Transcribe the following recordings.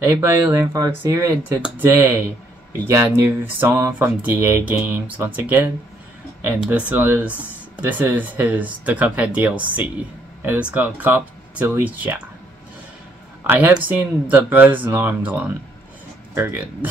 Hey buddy, Landfox here, and today we got a new song from DA Games once again, and this was this is his the Cuphead DLC, and it's called Cop Delicia. I have seen the Brothers in Arms one, very good.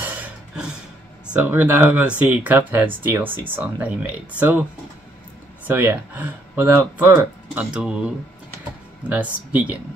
so we're now gonna see Cuphead's DLC song that he made. So, so yeah, without further ado, let's begin.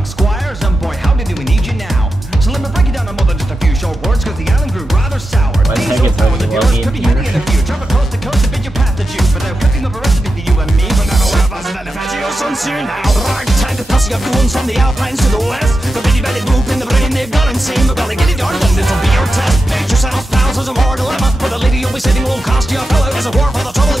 Young squire. Some boy, how did we need you now? So let me break it down in more than just a few short words, cause the island grew rather sour. Why Things take it so forward, to the the viewers could be handy in a few. Travel coast to coast to bid your path to you. But they're cooking up a recipe for you and me. But now we're buzzing at the fancy old sunseer now. Right time to toss up goons from the Alpines to the west. The bitty belly boop in the brain they've got insane. But golly, get it done, then this'll be your test. Make yourself pals as a more dilemma. With a lady you'll be sitting won't cost you a fellow. As a war for the trouble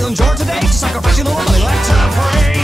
you'll endure today. To sacrifice your little money, let's have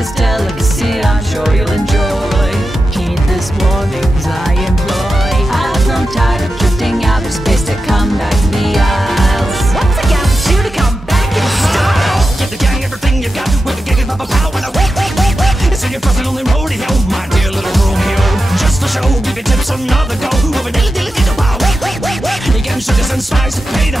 this delicacy, I'm sure you'll enjoy. Heed this warning, 'cause I employ. I've grown tired of drifting out of space to come back the Isles. What's a gal to do to come back in style? Give the gang everything you've got with the gig of a pow and a whoop, whoop, whoop, whoop. It's in your first and only rodeo, my dear little Romeo. Just for show, give your tips another go. Over dilly dilly dilly wow, whoop, whoop, whoop, whoop. You can sugar and spice, pay the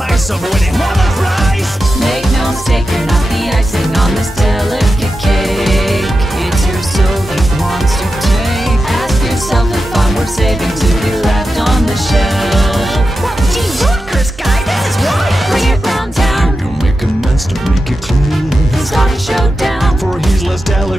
price of winning one of prize. Make no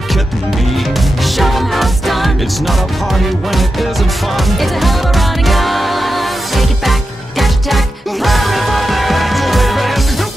less delicate than me. Show 'em how it's done. It's not a party when it isn't fun. It's a hell of a running gun. Take it back, dash attack. You're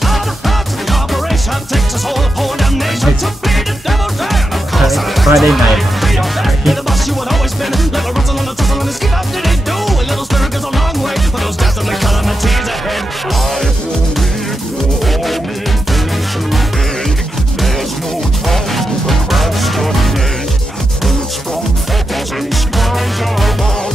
part of the operation. Take the soul of poor damnation. To be the devil's dead. Of course, Friday night.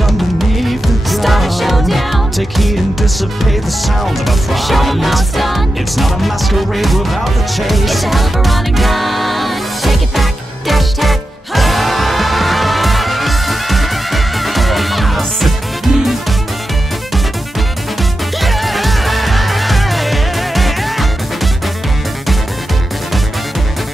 What underneath the ground. Start a showdown. Take heed and dissipate the sounds of a fright. Show 'em how it's done. It's not a masquerade without the chase. It's a hell of a running gun. Take it back, dash attack.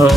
So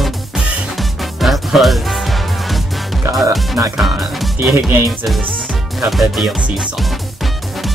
that was God, not Kana. DA Games' is Cuphead DLC song.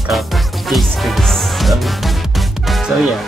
Cup So, so yeah,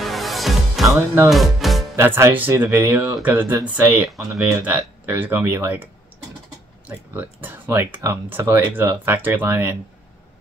I don't know. That's how you see the video because it didn't say on the video that there was gonna be like, like, like um, like the factory line and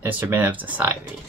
instrument of society.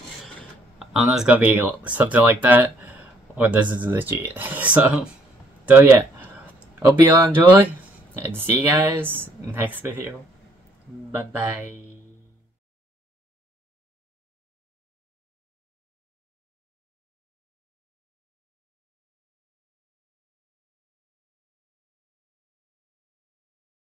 I don't know. It's gonna be something like that, or this is legit. So, so yeah. Hope you all enjoy. and see you guys next video. Bye bye.